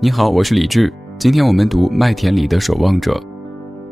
你好，我是李志。今天我们读《麦田里的守望者》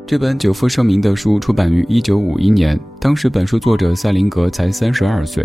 这本久负盛名的书，出版于一九五一年。当时本书作者塞林格才三十二岁，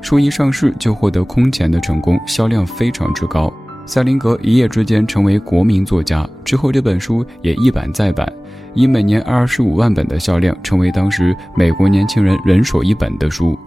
书一上市就获得空前的成功，销量非常之高。赛林格一夜之间成为国民作家，之后这本书也一版再版，以每年二十五万本的销量，成为当时美国年轻人人手一本的书。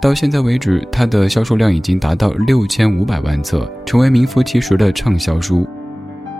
到现在为止，它的销售量已经达到六千五百万册，成为名副其实的畅销书。《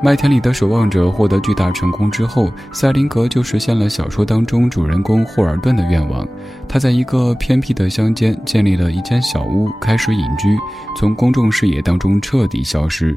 麦田里的守望者》获得巨大成功之后，塞林格就实现了小说当中主人公霍尔顿的愿望。他在一个偏僻的乡间建立了一间小屋，开始隐居，从公众视野当中彻底消失。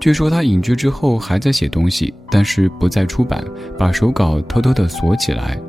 据说他隐居之后还在写东西，但是不再出版，把手稿偷偷地锁起来。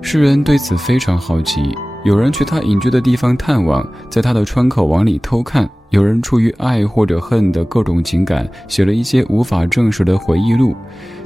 世人对此非常好奇，有人去他隐居的地方探望，在他的窗口往里偷看。有人出于爱或者恨的各种情感，写了一些无法证实的回忆录。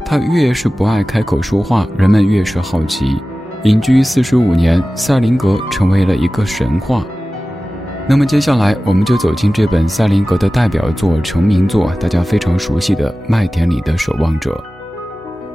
他越是不爱开口说话，人们越是好奇。隐居四十五年，塞林格成为了一个神话。那么接下来，我们就走进这本塞林格的代表作、成名作，大家非常熟悉的《麦田里的守望者》。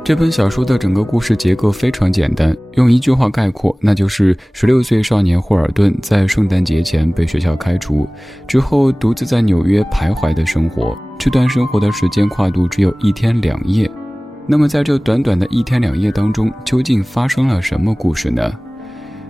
这本小说的整个故事结构非常简单，用一句话概括，那就是十六岁少年霍尔顿在圣诞节前被学校开除，之后独自在纽约徘徊的生活。这段生活的时间跨度只有一天两夜。那么在这短短的一天两夜当中，究竟发生了什么故事呢？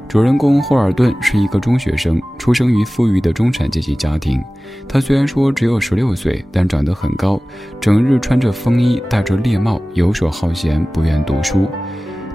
主人公霍尔顿是一个中学生，出生于富裕的中产阶级家庭。他虽然说只有十六岁，但长得很高，整日穿着风衣，戴着猎帽，游手好闲，不愿读书。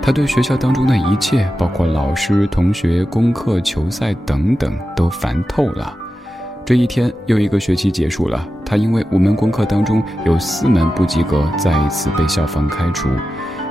他对学校当中的一切，包括老师、同学、功课、球赛等等，都烦透了。这一天又一个学期结束了，他因为五门功课当中有四门不及格，再一次被校方开除。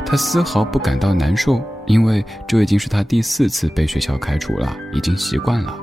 他丝毫不感到难受。因为这已经是他第四次被学校开除了，已经习惯了。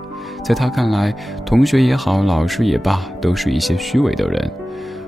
在他看来，同学也好，老师也罢，都是一些虚伪的人。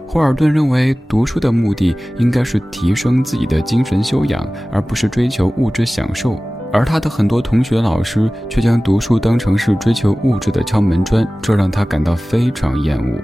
霍尔顿认为，读书的目的应该是提升自己的精神修养，而不是追求物质享受。而他的很多同学、老师却将读书当成是追求物质的敲门砖，这让他感到非常厌恶。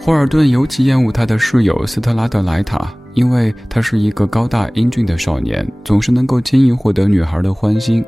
霍尔顿尤其厌恶他的室友斯特拉德莱塔。因为他是一个高大英俊的少年，总是能够轻易获得女孩的欢心。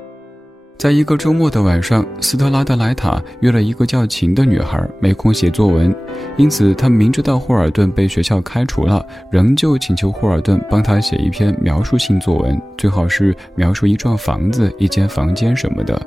在一个周末的晚上，斯特拉德莱塔约了一个叫琴的女孩，没空写作文，因此他明知道霍尔顿被学校开除了，仍旧请求霍尔顿帮他写一篇描述性作文，最好是描述一幢房子、一间房间什么的。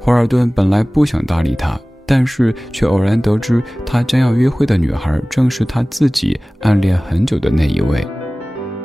霍尔顿本来不想搭理他。但是却偶然得知，他将要约会的女孩正是他自己暗恋很久的那一位。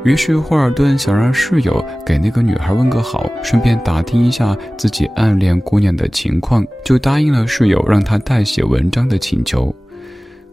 于是霍尔顿想让室友给那个女孩问个好，顺便打听一下自己暗恋姑娘的情况，就答应了室友让他代写文章的请求。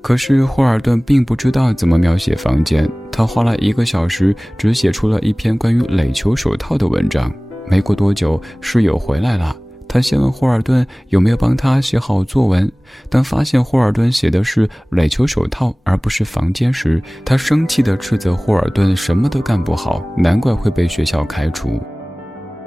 可是霍尔顿并不知道怎么描写房间，他花了一个小时，只写出了一篇关于垒球手套的文章。没过多久，室友回来了。他先问霍尔顿有没有帮他写好作文，当发现霍尔顿写的是垒球手套而不是房间时，他生气地斥责霍尔顿什么都干不好，难怪会被学校开除。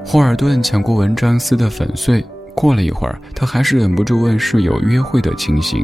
霍尔顿抢过文章撕得粉碎。过了一会儿，他还是忍不住问室友约会的情形。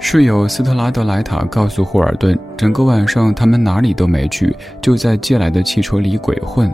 室友斯特拉德莱塔告诉霍尔顿，整个晚上他们哪里都没去，就在借来的汽车里鬼混。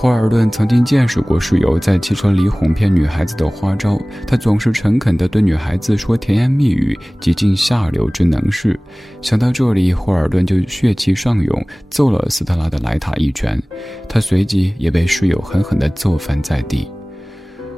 霍尔顿曾经见识过室友在汽车里哄骗女孩子的花招，他总是诚恳地对女孩子说甜言蜜语，极尽下流之能事。想到这里，霍尔顿就血气上涌，揍了斯特拉的莱塔一拳，他随即也被室友狠狠地揍翻在地。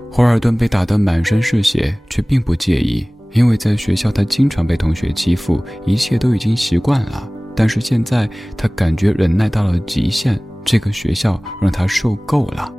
霍尔顿被打得满身是血，却并不介意，因为在学校他经常被同学欺负，一切都已经习惯了。但是现在他感觉忍耐到了极限。这个学校让他受够了。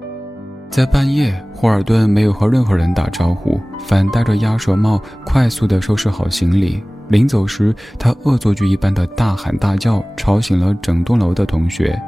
在半夜，霍尔顿没有和任何人打招呼，反戴着鸭舌帽，快速地收拾好行李。临走时，他恶作剧一般的大喊大叫，吵醒了整栋楼的同学。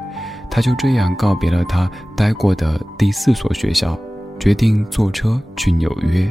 他就这样告别了他待过的第四所学校，决定坐车去纽约。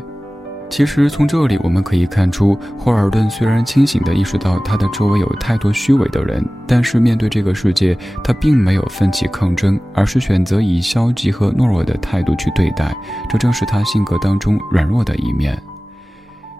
其实从这里我们可以看出，霍尔顿虽然清醒地意识到他的周围有太多虚伪的人，但是面对这个世界，他并没有奋起抗争，而是选择以消极和懦弱的态度去对待。这正是他性格当中软弱的一面。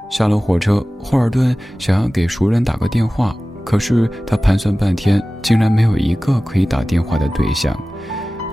下了火车，霍尔顿想要给熟人打个电话，可是他盘算半天，竟然没有一个可以打电话的对象。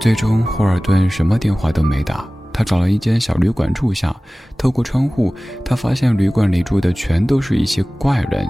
最终，霍尔顿什么电话都没打。他找了一间小旅馆住下，透过窗户，他发现旅馆里住的全都是一些怪人。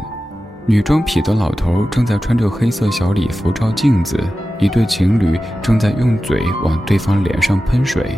女装痞的老头正在穿着黑色小礼服照镜子，一对情侣正在用嘴往对方脸上喷水。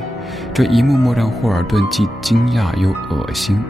这一幕幕让霍尔顿既惊讶又恶心。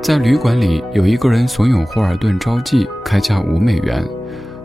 在旅馆里，有一个人怂恿霍尔顿招妓，开价五美元。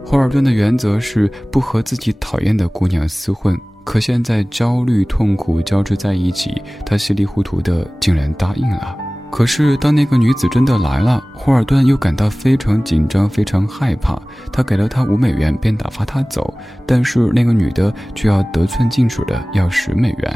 霍尔顿的原则是不和自己讨厌的姑娘厮混。可现在焦虑、痛苦交织在一起，他稀里糊涂的竟然答应了。可是当那个女子真的来了，霍尔顿又感到非常紧张、非常害怕。他给了她五美元，便打发她走，但是那个女的却要得寸进尺的要十美元。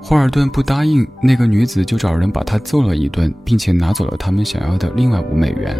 霍尔顿不答应，那个女子就找人把他揍了一顿，并且拿走了他们想要的另外五美元。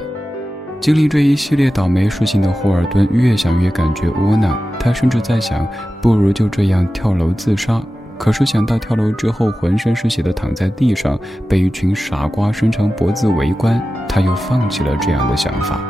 经历这一系列倒霉事情的霍尔顿越想越感觉窝囊，他甚至在想，不如就这样跳楼自杀。可是想到跳楼之后浑身是血的躺在地上，被一群傻瓜伸长脖子围观，他又放弃了这样的想法。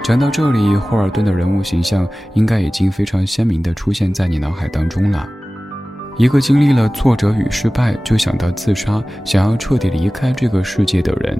讲到这里，霍尔顿的人物形象应该已经非常鲜明地出现在你脑海当中了：一个经历了挫折与失败就想到自杀、想要彻底离开这个世界的人。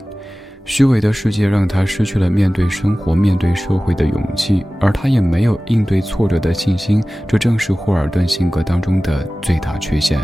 虚伪的世界让他失去了面对生活、面对社会的勇气，而他也没有应对挫折的信心。这正是霍尔顿性格当中的最大缺陷。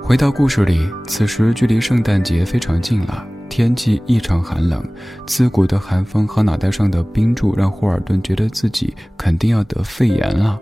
回到故事里，此时距离圣诞节非常近了，天气异常寒冷，刺骨的寒风和脑袋上的冰柱让霍尔顿觉得自己肯定要得肺炎了。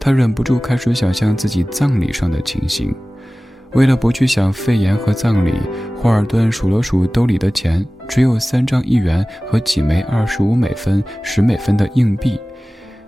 他忍不住开始想象自己葬礼上的情形。为了不去想肺炎和葬礼，霍尔顿数了数兜里的钱，只有三张一元和几枚二十五美分、十美分的硬币。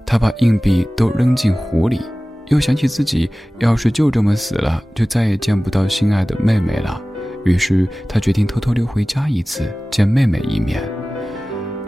他把硬币都扔进湖里，又想起自己要是就这么死了，就再也见不到心爱的妹妹了。于是他决定偷偷溜回家一次，见妹妹一面。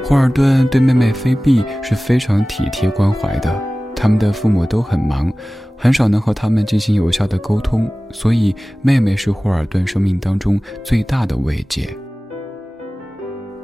霍尔顿对妹妹菲比是非常体贴关怀的，他们的父母都很忙。很少能和他们进行有效的沟通，所以妹妹是霍尔顿生命当中最大的慰藉。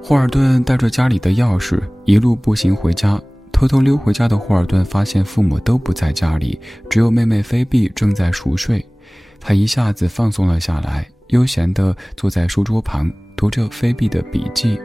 霍尔顿带着家里的钥匙一路步行回家，偷偷溜回家的霍尔顿发现父母都不在家里，只有妹妹菲比正在熟睡。他一下子放松了下来，悠闲地坐在书桌旁读着菲比的笔记。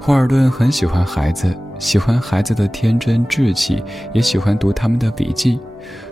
霍尔顿很喜欢孩子，喜欢孩子的天真稚气，也喜欢读他们的笔记。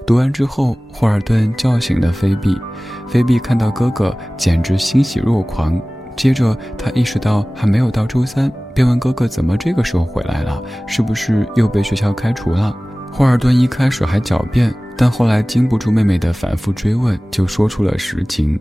读完之后，霍尔顿叫醒了菲比。菲比看到哥哥，简直欣喜若狂。接着，他意识到还没有到周三，便问哥哥怎么这个时候回来了，是不是又被学校开除了？霍尔顿一开始还狡辩，但后来经不住妹妹的反复追问，就说出了实情。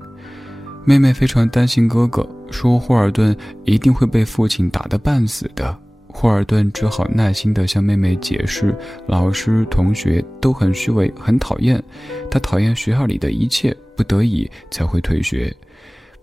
妹妹非常担心哥哥，说霍尔顿一定会被父亲打得半死的。霍尔顿只好耐心地向妹妹解释，老师、同学都很虚伪，很讨厌。他讨厌学校里的一切，不得已才会退学。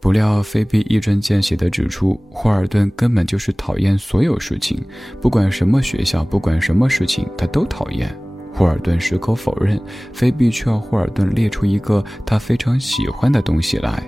不料菲比一针见血地指出，霍尔顿根本就是讨厌所有事情，不管什么学校，不管什么事情，他都讨厌。霍尔顿矢口否认，菲比却要霍尔顿列出一个他非常喜欢的东西来。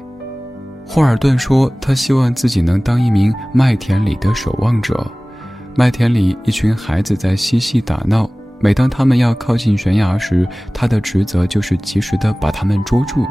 霍尔顿说，他希望自己能当一名麦田里的守望者。麦田里，一群孩子在嬉戏打闹。每当他们要靠近悬崖时，他的职责就是及时的把他们捉住。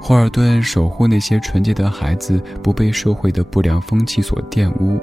霍尔顿守护那些纯洁的孩子，不被社会的不良风气所玷污。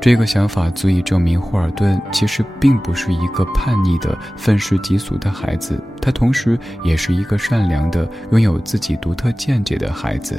这个想法足以证明，霍尔顿其实并不是一个叛逆的、愤世嫉俗的孩子，他同时也是一个善良的、拥有自己独特见解的孩子。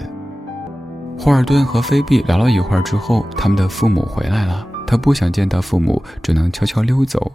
霍尔顿和菲比聊了一会儿之后，他们的父母回来了。他不想见到父母，只能悄悄溜走。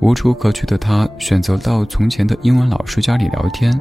无处可去的他选择到从前的英文老师家里聊天。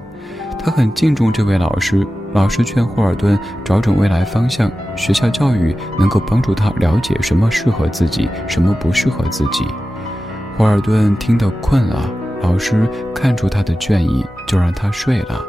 他很敬重这位老师。老师劝霍尔顿找准未来方向，学校教育能够帮助他了解什么适合自己，什么不适合自己。霍尔顿听得困了，老师看出他的倦意，就让他睡了。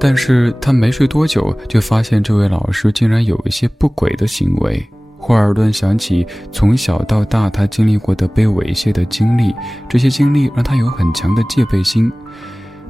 但是他没睡多久，就发现这位老师竟然有一些不轨的行为。霍尔顿想起从小到大他经历过的被猥亵的经历，这些经历让他有很强的戒备心。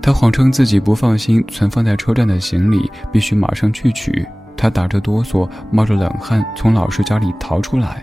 他谎称自己不放心存放在车站的行李，必须马上去取。他打着哆嗦，冒着冷汗从老师家里逃出来。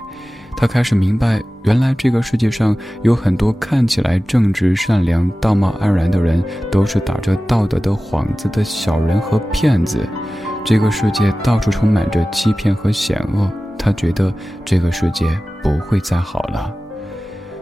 他开始明白，原来这个世界上有很多看起来正直善良、道貌岸然的人，都是打着道德的幌子的小人和骗子。这个世界到处充满着欺骗和险恶，他觉得这个世界不会再好了。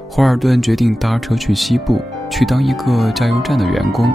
霍尔顿决定搭车去西部，去当一个加油站的员工。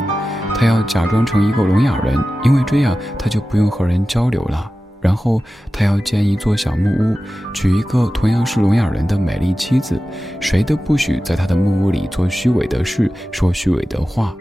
他要假装成一个聋哑人，因为这样他就不用和人交流了。然后他要建一座小木屋，娶一个同样是聋哑人的美丽妻子，谁都不许在他的木屋里做虚伪的事，说虚伪的话。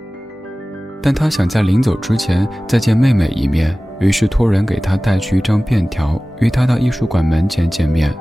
但他想在临走之前再见妹妹一面，于是托人给他带去一张便条，约他到艺术馆门前见面。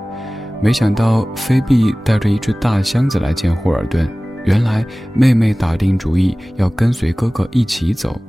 没想到菲比带着一只大箱子来见霍尔顿。原来妹妹打定主意要跟随哥哥一起走，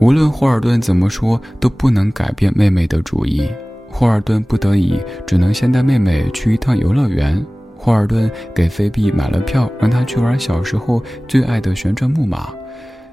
无论霍尔顿怎么说都不能改变妹妹的主意。霍尔顿不得已只能先带妹妹去一趟游乐园。霍尔顿给菲比买了票，让她去玩小时候最爱的旋转木马。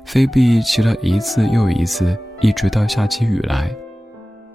菲比骑了一次又一次，一直到下起雨来。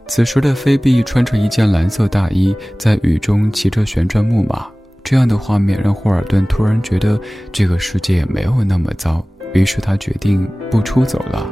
此时的菲比穿着一件蓝色大衣，在雨中骑着旋转木马。这样的画面让霍尔顿突然觉得这个世界没有那么糟，于是他决定不出走了。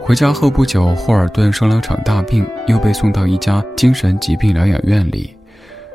回家后不久，霍尔顿生了场大病，又被送到一家精神疾病疗养院里。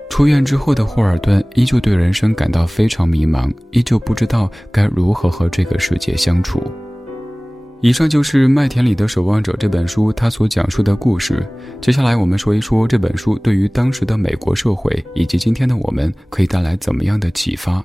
出院之后的霍尔顿依旧对人生感到非常迷茫，依旧不知道该如何和这个世界相处。以上就是《麦田里的守望者》这本书它所讲述的故事。接下来我们说一说这本书对于当时的美国社会以及今天的我们可以带来怎么样的启发。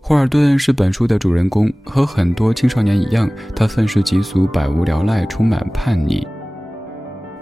霍尔顿是本书的主人公，和很多青少年一样，他愤世嫉俗、百无聊赖、充满叛逆。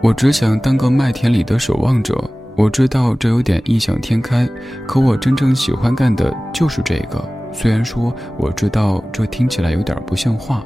我只想当个麦田里的守望者。我知道这有点异想天开，可我真正喜欢干的就是这个。虽然说我知道这听起来有点不像话。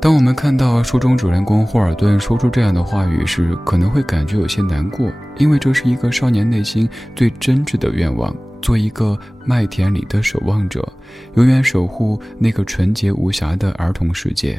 当我们看到书中主人公霍尔顿说出这样的话语时，可能会感觉有些难过，因为这是一个少年内心最真挚的愿望：做一个麦田里的守望者，永远守护那个纯洁无瑕的儿童世界。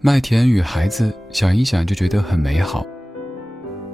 麦田与孩子，想一想就觉得很美好。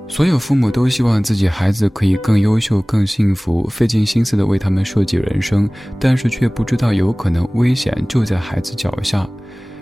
所有父母都希望自己孩子可以更优秀、更幸福，费尽心思的为他们设计人生，但是却不知道有可能危险就在孩子脚下。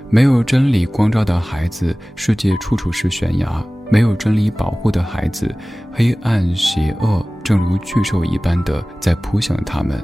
没有真理光照的孩子，世界处处是悬崖；没有真理保护的孩子，黑暗邪恶正如巨兽一般的在扑向他们。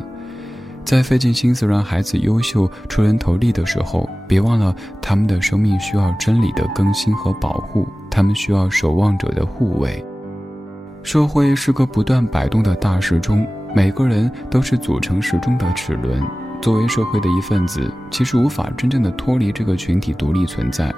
在费尽心思让孩子优秀、出人头地的时候，别忘了他们的生命需要真理的更新和保护，他们需要守望者的护卫。社会是个不断摆动的大时钟，每个人都是组成时钟的齿轮。作为社会的一份子，其实无法真正的脱离这个群体独立存在。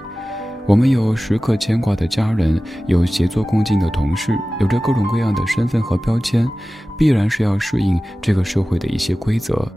我们有时刻牵挂的家人，有协作共进的同事，有着各种各样的身份和标签，必然是要适应这个社会的一些规则。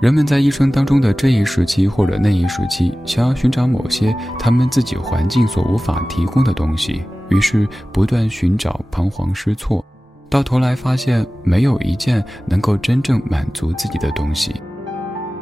人们在一生当中的这一时期或者那一时期，想要寻找某些他们自己环境所无法提供的东西，于是不断寻找，彷徨失措，到头来发现没有一件能够真正满足自己的东西。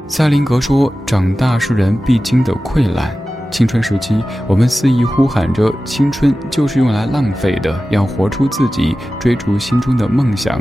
塞林格说：“长大是人必经的溃烂。青春时期，我们肆意呼喊着青春就是用来浪费的，要活出自己，追逐心中的梦想，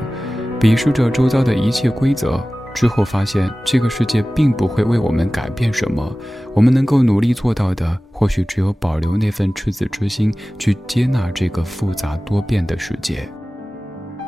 鄙视着周遭的一切规则。之后发现，这个世界并不会为我们改变什么。我们能够努力做到的，或许只有保留那份赤子之心，去接纳这个复杂多变的世界。”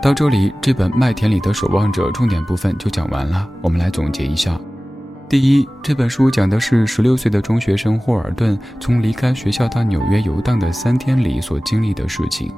到这里，这本《麦田里的守望者》重点部分就讲完了。我们来总结一下。第一，这本书讲的是十六岁的中学生霍尔顿从离开学校到纽约游荡的三天里所经历的事情。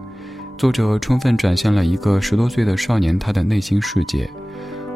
作者充分展现了一个十多岁的少年他的内心世界。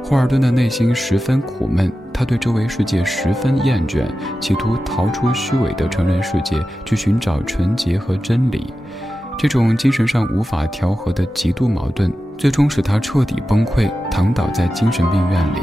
霍尔顿的内心十分苦闷，他对周围世界十分厌倦，企图逃出虚伪的成人世界，去寻找纯洁和真理。这种精神上无法调和的极度矛盾，最终使他彻底崩溃，躺倒在精神病院里。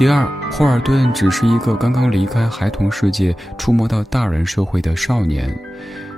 第二，霍尔顿只是一个刚刚离开孩童世界，触摸到大人社会的少年。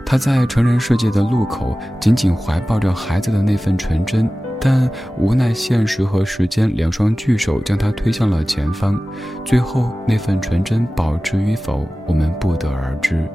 他在成人世界的路口，紧紧怀抱着孩子的那份纯真，但无奈现实和时间两双巨手将他推向了前方。最后，那份纯真保持与否，我们不得而知。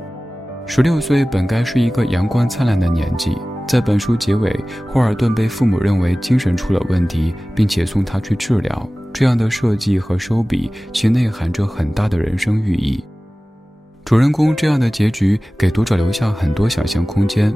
十六岁本该是一个阳光灿烂的年纪，在本书结尾，霍尔顿被父母认为精神出了问题，并且送他去治疗。这样的设计和收笔，其内含着很大的人生寓意。主人公这样的结局给读者留下很多想象空间，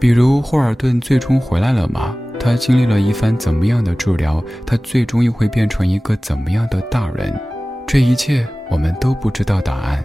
比如霍尔顿最终回来了吗？他经历了一番怎么样的治疗？他最终又会变成一个怎么样的大人？这一切我们都不知道答案。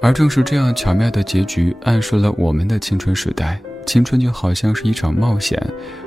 而正是这样巧妙的结局，暗示了我们的青春时代。青春就好像是一场冒险，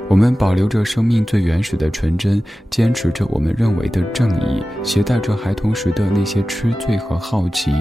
我们保留着生命最原始的纯真，坚持着我们认为的正义，携带着孩童时的那些痴醉和好奇，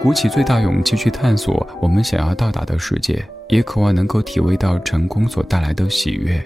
鼓起最大勇气去探索我们想要到达的世界，也渴望能够体味到成功所带来的喜悦。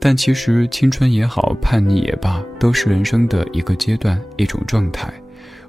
但其实，青春也好，叛逆也罢，都是人生的一个阶段，一种状态。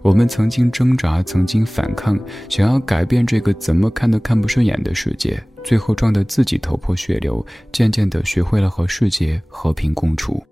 我们曾经挣扎，曾经反抗，想要改变这个怎么看都看不顺眼的世界，最后撞得自己头破血流，渐渐地学会了和世界和平共处。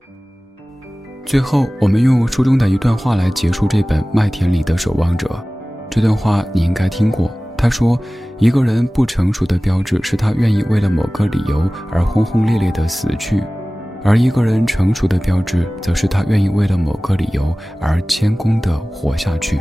最后，我们用书中的一段话来结束这本《麦田里的守望者》。这段话你应该听过。他说：“一个人不成熟的标志是他愿意为了某个理由而轰轰烈烈地死去。”而一个人成熟的标志，则是他愿意为了某个理由而谦恭地活下去。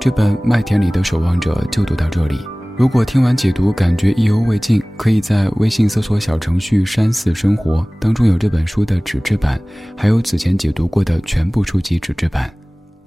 这本《麦田里的守望者》就读到这里。如果听完解读感觉意犹未尽，可以在微信搜索小程序“山寺生活”当中有这本书的纸质版，还有此前解读过的全部书籍纸质版。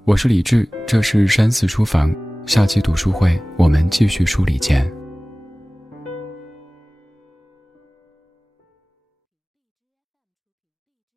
我是李志，这是山寺书房。下期读书会，我们继续梳理见。